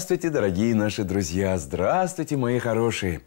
Здравствуйте, дорогие наши друзья! Здравствуйте, мои хорошие!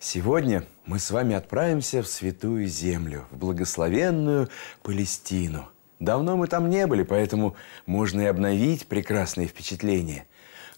Сегодня мы с вами отправимся в Святую Землю, в благословенную Палестину. Давно мы там не были, поэтому можно и обновить прекрасные впечатления.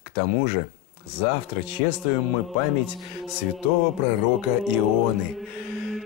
К тому же, завтра чествуем мы память святого пророка Ионы,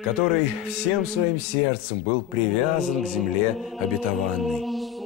который всем своим сердцем был привязан к земле обетованной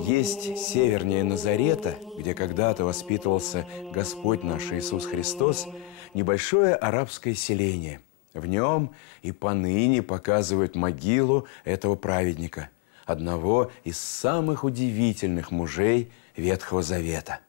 есть севернее Назарета, где когда-то воспитывался Господь наш Иисус Христос, небольшое арабское селение. В нем и поныне показывают могилу этого праведника, одного из самых удивительных мужей Ветхого Завета.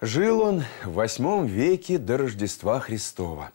Жил он в восьмом веке до Рождества Христова.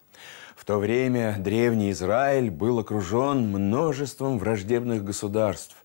В то время древний Израиль был окружен множеством враждебных государств,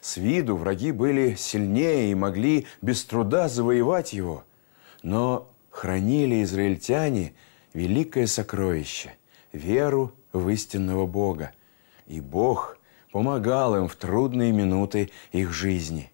с виду враги были сильнее и могли без труда завоевать его. Но хранили израильтяне великое сокровище – веру в истинного Бога. И Бог помогал им в трудные минуты их жизни.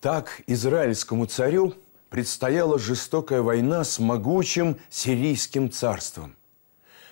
Так израильскому царю предстояла жестокая война с могучим сирийским царством.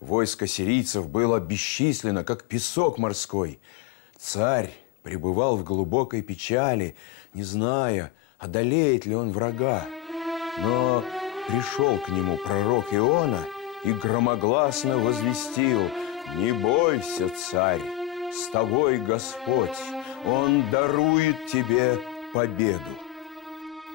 Войско сирийцев было бесчисленно, как песок морской. Царь пребывал в глубокой печали, не зная, одолеет ли он врага. Но пришел к нему пророк Иона и громогласно возвестил «Не бойся, царь, с тобой Господь, Он дарует тебе победу».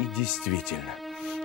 И действительно,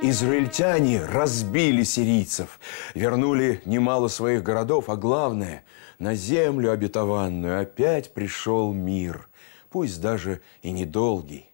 израильтяне разбили сирийцев, вернули немало своих городов, а главное, на землю обетованную опять пришел мир – пусть даже и недолгий.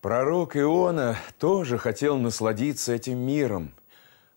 Пророк Иона тоже хотел насладиться этим миром,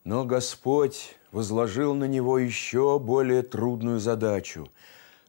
но Господь возложил на него еще более трудную задачу.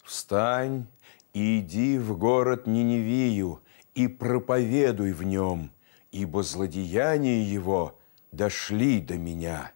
«Встань и иди в город Ниневию и проповедуй в нем, ибо злодеяния его дошли до меня».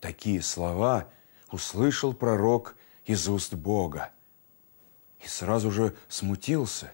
Такие слова услышал пророк из уст Бога и сразу же смутился.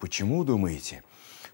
Почему, думаете?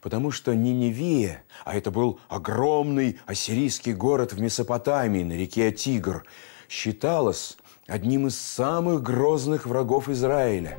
Потому что Ниневия, а это был огромный ассирийский город в Месопотамии на реке Тигр, считалась одним из самых грозных врагов Израиля.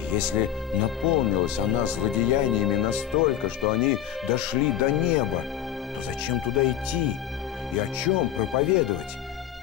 И если наполнилась она злодеяниями настолько, что они дошли до неба, то зачем туда идти? И о чем проповедовать?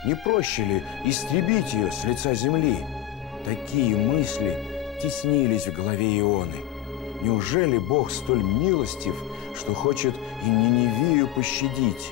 Не проще ли истребить ее с лица земли? Такие мысли теснились в голове Ионы. Неужели Бог столь милостив, что хочет и Ниневию пощадить?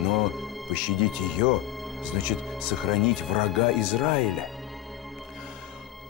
Но пощадить ее значит сохранить врага Израиля.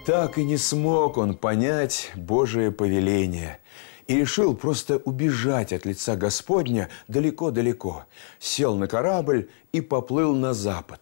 Так и не смог он понять Божие повеление и решил просто убежать от лица Господня далеко-далеко. Сел на корабль и поплыл на запад.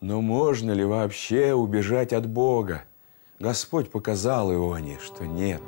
Но можно ли вообще убежать от Бога? Господь показал Ионе, что нет.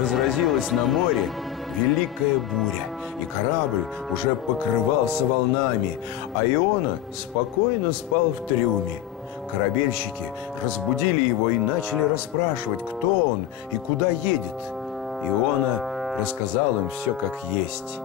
Разразилась на море великая буря, и корабль уже покрывался волнами, а Иона спокойно спал в трюме. Корабельщики разбудили его и начали расспрашивать, кто он и куда едет. Иона рассказал им все как есть.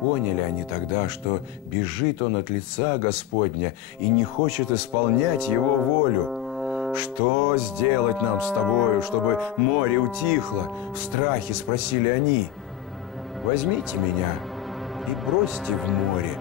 Поняли они тогда, что бежит он от лица Господня и не хочет исполнять его волю – «Что сделать нам с тобою, чтобы море утихло?» В страхе спросили они. «Возьмите меня и бросьте в море,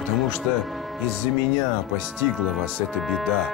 потому что из-за меня постигла вас эта беда»,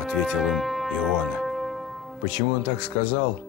ответил им Иона. Почему он так сказал?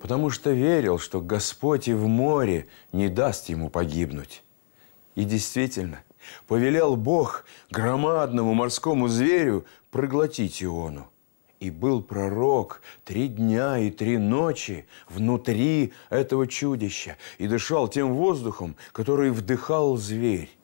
Потому что верил, что Господь и в море не даст ему погибнуть. И действительно, повелел Бог громадному морскому зверю проглотить Иону. И был пророк три дня и три ночи внутри этого чудища и дышал тем воздухом, который вдыхал зверь.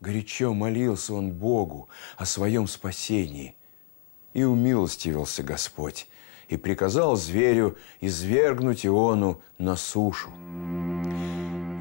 Горячо молился он Богу о своем спасении. И умилостивился Господь и приказал зверю извергнуть Иону на сушу.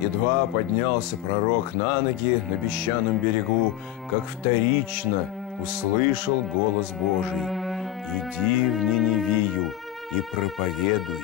Едва поднялся пророк на ноги на песчаном берегу, как вторично услышал голос Божий – иди в Ниневию и проповедуй.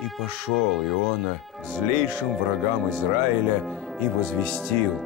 И пошел Иона к злейшим врагам Израиля и возвестил,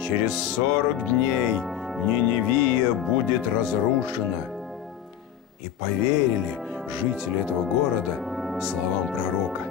через сорок дней Ниневия будет разрушена. И поверили жители этого города словам пророка.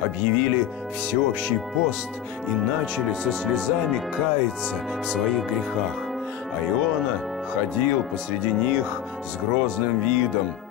Объявили всеобщий пост и начали со слезами каяться в своих грехах. А Иона ходил посреди них с грозным видом –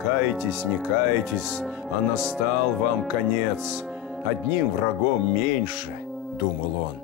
Кайтесь, не кайтесь, а настал вам конец. Одним врагом меньше, думал он.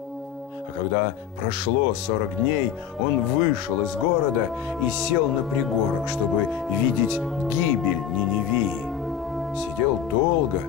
А когда прошло сорок дней, он вышел из города и сел на пригорок, чтобы видеть гибель Ниневии. Сидел долго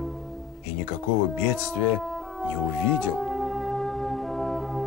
и никакого бедствия не увидел.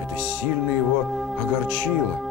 Это сильно его огорчило –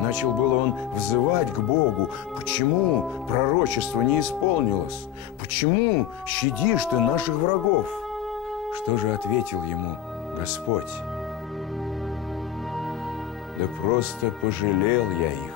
Начал было он взывать к Богу. Почему пророчество не исполнилось? Почему щадишь ты наших врагов? Что же ответил ему Господь? Да просто пожалел я их.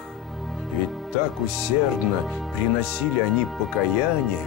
Ведь так усердно приносили они покаяние,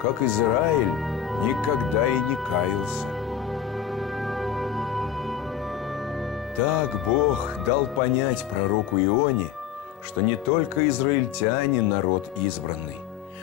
как Израиль никогда и не каялся. Так Бог дал понять пророку Ионе, что не только израильтяне народ избранный,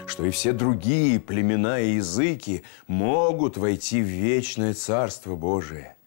что и все другие племена и языки могут войти в вечное Царство Божие.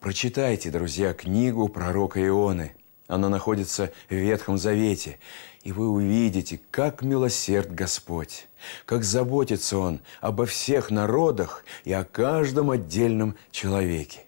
Прочитайте, друзья, книгу пророка Ионы. Она находится в Ветхом Завете. И вы увидите, как милосерд Господь, как заботится Он обо всех народах и о каждом отдельном человеке.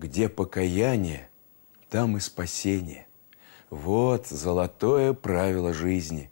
Где покаяние, там и спасение. Вот золотое правило жизни.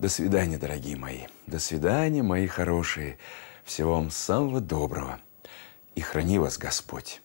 До свидания, дорогие мои. До свидания, мои хорошие. Всего вам самого доброго. И храни вас Господь.